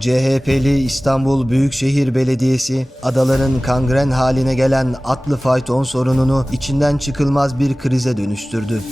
CHP'li İstanbul Büyükşehir Belediyesi, adaların kangren haline gelen atlı fayton sorununu içinden çıkılmaz bir krize dönüştürdü.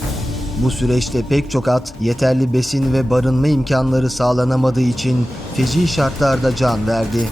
Bu süreçte pek çok at yeterli besin ve barınma imkanları sağlanamadığı için feci şartlarda can verdi.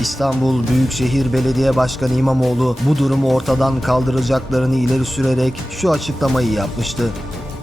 İstanbul Büyükşehir Belediye Başkanı İmamoğlu bu durumu ortadan kaldıracaklarını ileri sürerek şu açıklamayı yapmıştı.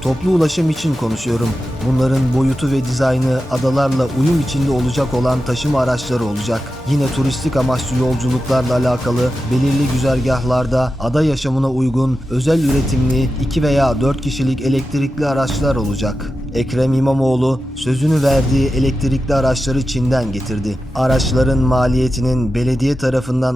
Toplu ulaşım için konuşuyorum. Bunların boyutu ve dizaynı adalarla uyum içinde olacak olan taşıma araçları olacak. Yine turistik amaçlı yolculuklarla alakalı belirli güzergahlarda ada yaşamına uygun özel üretimli 2 veya 4 kişilik elektrikli araçlar olacak. Ekrem İmamoğlu sözünü verdiği elektrikli araçları Çin'den getirdi. Araçların maliyetinin belediye tarafından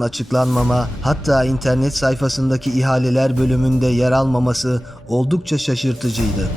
açıklanmama hatta internet sayfasındaki ihaleler bölümünde yer almaması oldukça şaşırtıcıydı.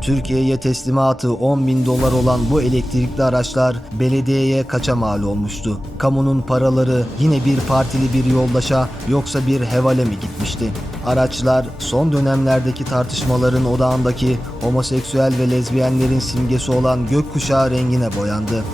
Türkiye'ye teslimatı 10 bin dolar olan bu elektrikli araçlar belediyeye kaça mal olmuştu? Kamunun paraları yine bir partili bir yoldaşa yoksa bir hevale mi gitmişti? Araçlar son dönemlerdeki tartışmaların odağındaki homoseksüel ve lezbiyenlerin simgesi olan gökkuşağı rengine boyandı.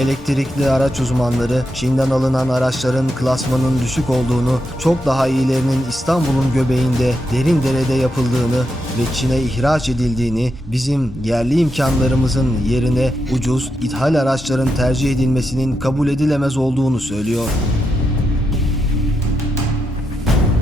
Elektrikli araç uzmanları Çin'den alınan araçların klasmanın düşük olduğunu, çok daha iyilerinin İstanbul'un göbeğinde derin derede yapıldığını ve Çin'e ihraç edildiğini, bizim yerli imkanlarımızın yerine ucuz ithal araçların tercih edilmesinin kabul edilemez olduğunu söylüyor.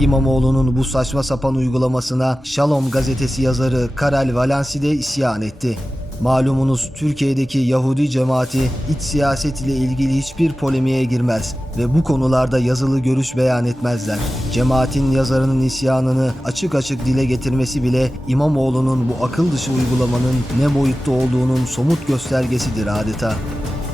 İmamoğlu'nun bu saçma sapan uygulamasına Shalom gazetesi yazarı Karel Valensi de isyan etti. Malumunuz Türkiye'deki Yahudi cemaati iç siyaset ile ilgili hiçbir polemiğe girmez ve bu konularda yazılı görüş beyan etmezler. Cemaatin yazarının isyanını açık açık dile getirmesi bile İmamoğlu'nun bu akıl dışı uygulamanın ne boyutta olduğunun somut göstergesidir adeta.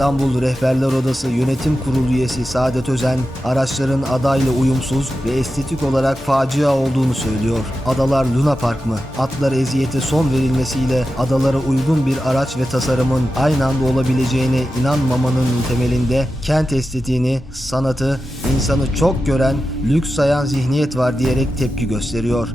İstanbul Rehberler Odası Yönetim Kurulu üyesi Saadet Özen, araçların adayla uyumsuz ve estetik olarak facia olduğunu söylüyor. Adalar Luna Park mı? Atlar eziyete son verilmesiyle adalara uygun bir araç ve tasarımın aynı anda olabileceğine inanmamanın temelinde kent estetiğini, sanatı, insanı çok gören, lüks sayan zihniyet var diyerek tepki gösteriyor.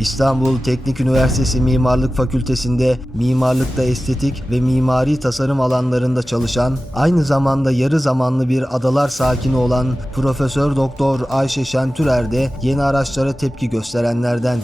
İstanbul Teknik Üniversitesi Mimarlık Fakültesi'nde mimarlıkta estetik ve mimari tasarım alanlarında çalışan, aynı zamanda yarı zamanlı bir adalar sakini olan Profesör Doktor Ayşe Şentürer de yeni araçlara tepki gösterenlerden.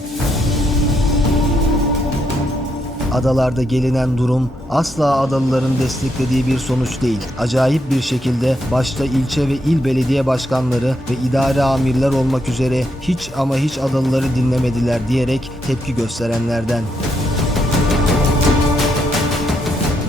Adalarda gelinen durum asla adalıların desteklediği bir sonuç değil. Acayip bir şekilde başta ilçe ve il belediye başkanları ve idare amirler olmak üzere hiç ama hiç adalıları dinlemediler diyerek tepki gösterenlerden.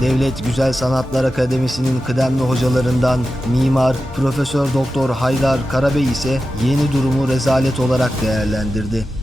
Devlet Güzel Sanatlar Akademisi'nin kıdemli hocalarından mimar Profesör Doktor Haydar Karabey ise yeni durumu rezalet olarak değerlendirdi.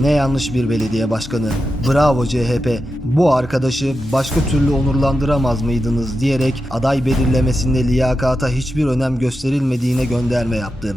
Ne yanlış bir belediye başkanı. Bravo CHP. Bu arkadaşı başka türlü onurlandıramaz mıydınız diyerek aday belirlemesinde liyakata hiçbir önem gösterilmediğine gönderme yaptı.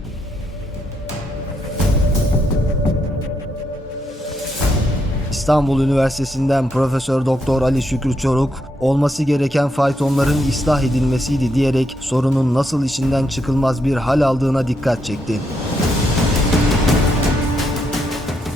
İstanbul Üniversitesi'nden Profesör Doktor Ali Şükrü Çoruk, olması gereken faytonların ıslah edilmesiydi diyerek sorunun nasıl içinden çıkılmaz bir hal aldığına dikkat çekti.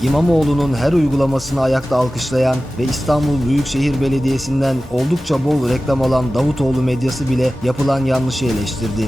İmamoğlu'nun her uygulamasını ayakta alkışlayan ve İstanbul Büyükşehir Belediyesi'nden oldukça bol reklam alan Davutoğlu medyası bile yapılan yanlışı eleştirdi.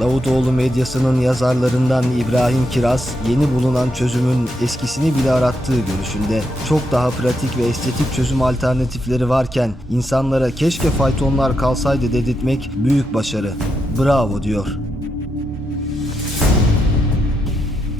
Davutoğlu medyasının yazarlarından İbrahim Kiraz, yeni bulunan çözümün eskisini bile arattığı görüşünde. Çok daha pratik ve estetik çözüm alternatifleri varken insanlara keşke faytonlar kalsaydı dedirtmek büyük başarı. Bravo diyor.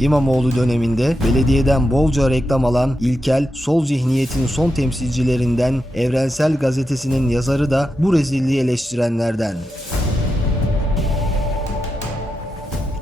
İmamoğlu döneminde belediyeden bolca reklam alan ilkel sol zihniyetin son temsilcilerinden Evrensel Gazetesi'nin yazarı da bu rezilliği eleştirenlerden.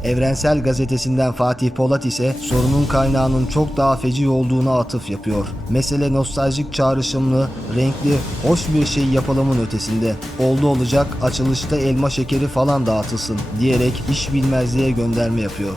Evrensel Gazetesi'nden Fatih Polat ise sorunun kaynağının çok daha feci olduğuna atıf yapıyor. Mesele nostaljik çağrışımlı, renkli, hoş bir şey yapalımın ötesinde. Oldu olacak açılışta elma şekeri falan dağıtılsın diyerek iş bilmezliğe gönderme yapıyor.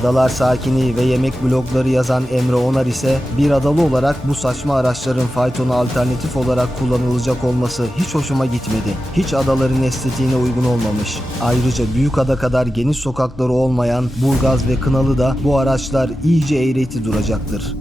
Adalar sakini ve yemek blogları yazan Emre Onar ise bir adalı olarak bu saçma araçların faytona alternatif olarak kullanılacak olması hiç hoşuma gitmedi. Hiç adaların estetiğine uygun olmamış. Ayrıca büyük ada kadar geniş sokakları olmayan Burgaz ve Kınalı da bu araçlar iyice eğreti duracaktır.